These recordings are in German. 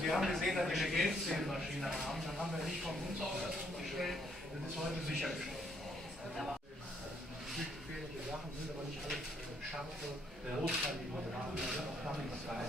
Sie haben gesehen, dass wir eine Geldzählmaschine haben, dann haben wir nicht von uns aus das umgestellt, das ist heute sichergestellt. Gefährliche Sachen sind aber nicht alle äh, scharfe äh, Großteile, die heute haben, da sind. Auch Dummies rein.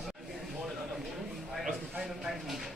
Ein, ein, ein, ein,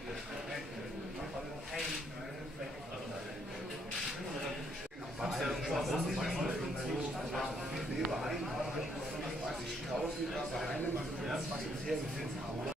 Pakai.